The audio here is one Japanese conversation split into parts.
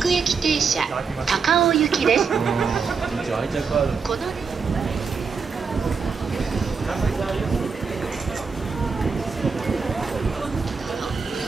各駅停車高尾行きです。この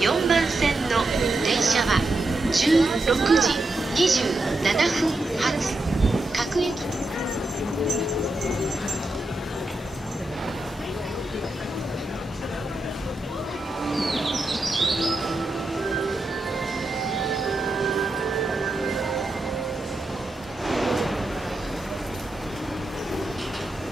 4番線の電車は16時27分発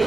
停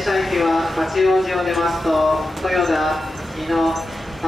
車駅は八王子を出ますと豊田、日野、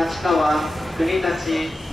立川、国立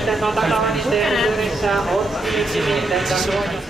終点の高輪にて普通列車大月一便連絡